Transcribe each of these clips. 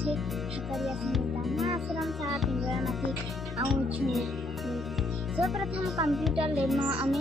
છે. ઠાકરિયા સંહિતાના આશ્રમ શાળા પિંગળામાંથી આવું છું સૌપ્રથમ કમ્પ્યુટર લેબમાં અમે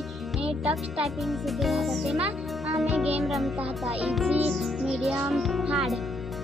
ટક્સ ટાઈપિંગ શીખ્યા હતા. તેમાં અમે ગેમ રમતા હતા. ઇઝી મીડિયમ હાર્ડ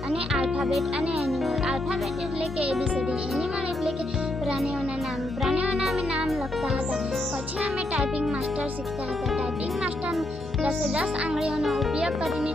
અને આલ્ફાબેટ અને એનિમલ આલ્ફાબેટ એટલે કે એબીસીડી એનિમલ એટલે કે પ્રાણીઓના નામ. પ્રાણીઓના અમે નામ લખતા હતા. પછી અમે ટાઈપિંગ માસ્ટર શીખતા હતા. ટાઈપિંગ માસ્ટર દસે દસ આંગળીઓનો ઉપયોગ કરીને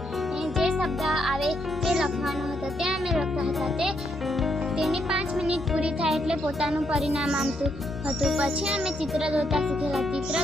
શબ્દ આવે તે લખવાનો હતો. તે અમે લખતા હતા તે. તેની પાંચ મિનિટ પૂરી થાય એટલે પોતાનું પરિણામ આવતું હતું. પછી અમે ચિત્ર દોરતા શીખેલા. ચિત્ર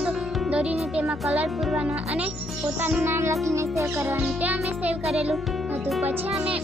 દોરીને તેમાં કલર પૂરવાનો અને પોતાનું નામ લખીને સેવ કરવાનું. તે અમે સેવ કરેલું હતું. પછી અમે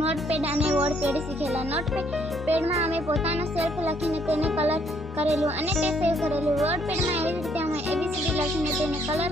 નોટપેડ અને વર્ડપેડ શીખેલા. નોટપેડ, પેડમાં અમે પોતાનો સેલ્ફ લખીને તેને કલર કરેલું અને તે સેવ કરેલું. વર્ડપેડમાં એવી રીતે અમે એબીસીડી લખીને તેને કલર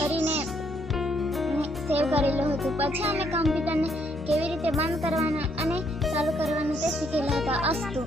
કરીને સેવ કરેલું હતું. પછી અમે કમ્પ્યુટરને કેવી રીતે બંધ કરવાનું અને ચાલુ કરવાનું તે શીખેલા હતા અસ્તુ.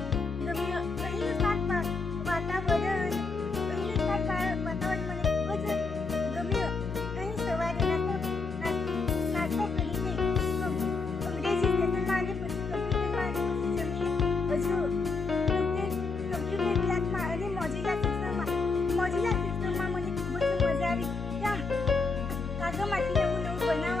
and now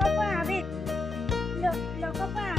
ก็ว่าเวทเราเราก็ว่า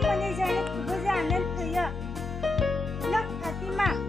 તે મને જાણે ખૂબ જ આનંદ થયો. લોકખાતીમાં